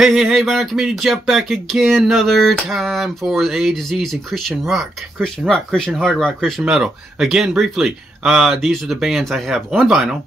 Hey, hey, hey, Vinyl Community, Jeff back again. Another time for A Z's and Christian rock, Christian rock, Christian hard rock, Christian metal. Again, briefly, uh, these are the bands I have on vinyl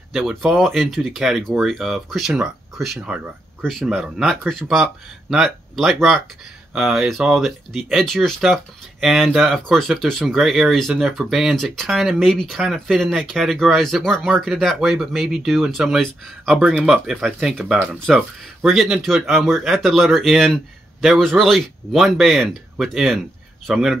that would fall into the category of Christian rock, Christian hard rock, Christian metal, not Christian pop, not light rock. Uh, it's all the, the edgier stuff. And uh, of course, if there's some gray areas in there for bands that kind of maybe kind of fit in that category that weren't marketed that way, but maybe do in some ways, I'll bring them up if I think about them. So we're getting into it. Um, we're at the letter N. There was really one band with N. So I'm going to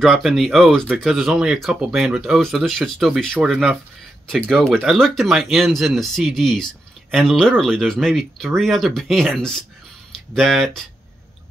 drop in the O's because there's only a couple band with O's, so this should still be short enough to go with. I looked at my N's in the CDs, and literally there's maybe three other bands that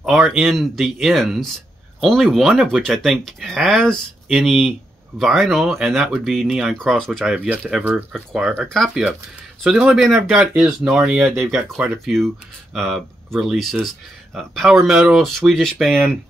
are in the ends, only one of which I think has any vinyl, and that would be Neon Cross, which I have yet to ever acquire a copy of. So the only band I've got is Narnia. They've got quite a few uh, releases. Uh, power metal, Swedish band.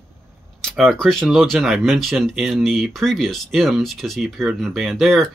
Uh, Christian Liljegren, I mentioned in the previous M's because he appeared in the band there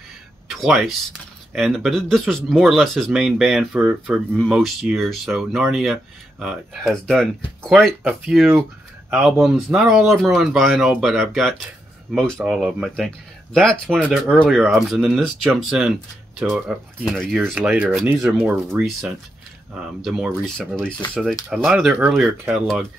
twice. And but this was more or less his main band for for most years. So Narnia uh, has done quite a few albums. Not all of them are on vinyl, but I've got most all of them. I think that's one of their earlier albums, and then this jumps in to uh, you know years later, and these are more recent, um, the more recent releases. So they a lot of their earlier catalog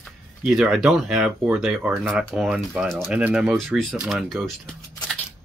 either I don't have or they are not on vinyl. And then the most recent one, Ghost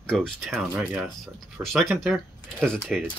Ghost Town, right? Yes, for a second there, hesitated.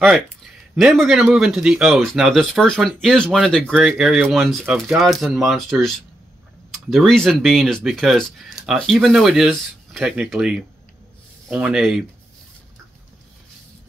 All right. Then we're going to move into the O's. Now, this first one is one of the gray area ones of Gods and Monsters. The reason being is because uh, even though it is technically on a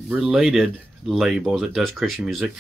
related label that does Christian music,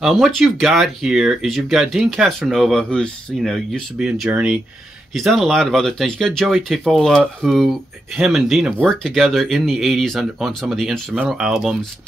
um, what you've got here is you've got Deen Castronovo, who's you know used to be in Journey. He's done a lot of other things. You got Joey Tafolla, who him and Deen have worked together in the '80s on, on some of the instrumental albums.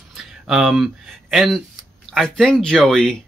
Um, and I think Joey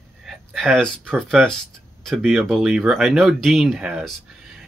has professed to be a believer. I know Deen has,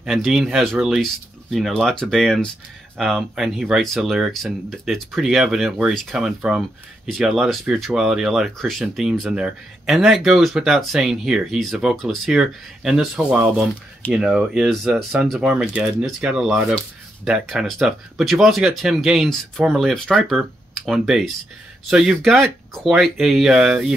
and Deen has released you know lots of bands, um, and he writes the lyrics, and it's pretty evident where he's coming from. He's got a lot of spirituality, a lot of Christian themes in there, and that goes without saying. Here, he's the vocalist here, and this whole album, you know, is uh, Sons of Armageddon. It's got a lot of that kind of stuff. But you've also got Tim Gaines, formerly of Stryper, on bass. So you've got quite a uh, you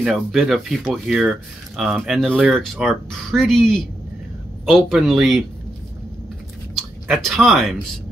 know bit of people here, um, and the lyrics are pretty openly, at times,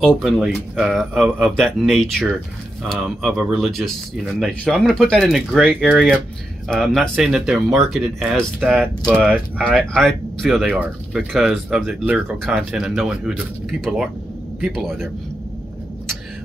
openly uh, of, of, that nature um, of a religious you know nature. So I'm going to put that in a gray area. Uh, I'm not saying that they're marketed as that, but I, I feel they are because of the lyrical content and knowing who the people are. People are there.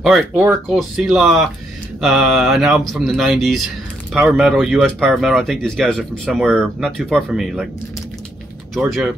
All right, Oracle, Selah, Uh, an album from the 90s. Power metal, US power metal. I think these guys are from somewhere not too far from me, like Georgia,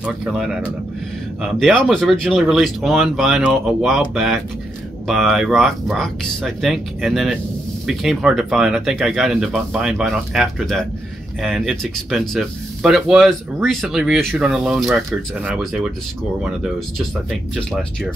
North Carolina, I don't know. Um, the album was originally released on vinyl a while back by Rock Rocks, I think, and then it became hard to find. I think I got into buying vinyl after that, and it's expensive. But it was recently reissued on Alone Records, and I was able to score one of those just, I think, just last year.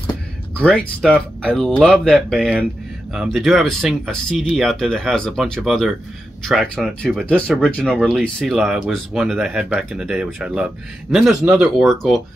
Great stuff. I love that band. Um, they do have a, sing, a CD out there that has a bunch of other tracks on it too, but this original release, Selah, was one that I had back in the day, which I love. And then there's another Oracle.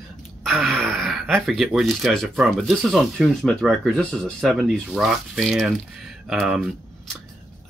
Ah, I forget where these guys are from, but this is on Tunesmith Records. This is a 70s rock band. Um,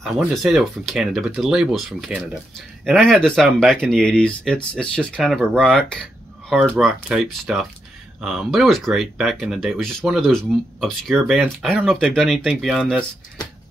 I wanted to say they were from Canada, but the label's from Canada. And I had this album back in the 80s. It's it's just kind of a rock, hard rock type stuff. Um, but it was great back in the day. It was just one of those obscure bands. I don't know if they've done anything beyond this,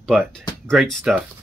but great stuff.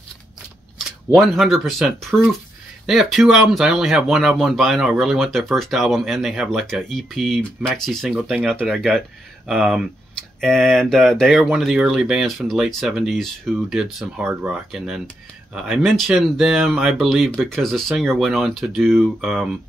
100% proof. They have two albums. I only have one album on vinyl. I really want their first album, and they have like a EP maxi single thing out that I got. Um, and uh, they are one of the early bands from the late 70s who did some hard rock. And then uh, I mentioned them, I believe, because the singer went on to do um,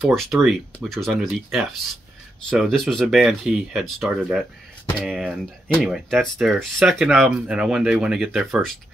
Force 3, which was under the Fs. So this was a band he had started at. And anyway, that's their second album, and I one day want to get their first.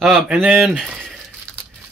Um, and then,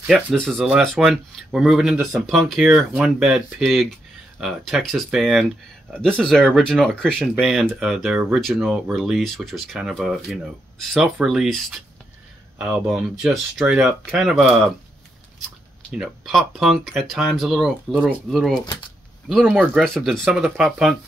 yep, this is the last one. We're moving into some punk here. One Bad Pig, uh, Texas band. Uh, this is their original, a Christian band, uh, their original release, which was kind of a, you know, self-released album. Just straight up, kind of a, you know, pop punk at times, a little, little, little, a little more aggressive than some of the pop punk.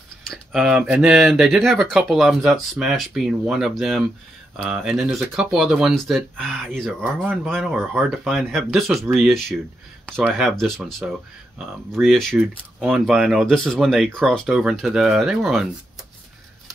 Um, and then they did have a couple albums out, Smash being one of them. Uh, and then there's a couple other ones that ah, either are on vinyl or hard to find. Have, this was reissued, so I have this one. So um, reissued on vinyl. This is when they crossed over into the. They were on.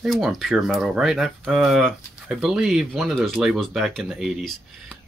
They were on pure metal, right? I, uh, I believe one of those labels back in the 80s.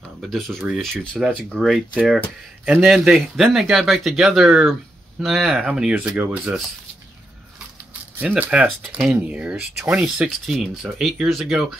Uh, but this was reissued, so that's great there. And then they then they got back together. Nah, how many years ago was this? In the past 10 years, 2016, so eight years ago,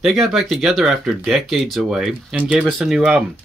they got back together after decades away and gave us a new album.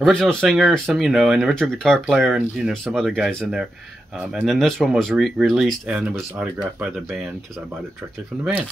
Original singer, some, you know, an original guitar player, and, you know, some other guys in there. Um, and then this one was re released and it was autographed by the band because I bought it directly from the band.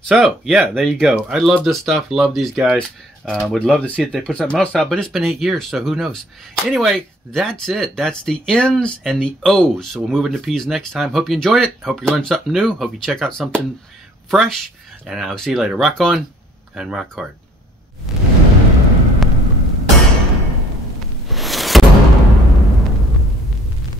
So, yeah, there you go. I love this stuff. Love these guys. Uh, would love to see if they put something else out, but it's been eight years, so who knows? Anyway, that's it. That's the N's and the O's. So we'll move into P's next time. Hope you enjoyed it. Hope you learned something new. Hope you check out something fresh. And I'll see you later. Rock on and rock hard.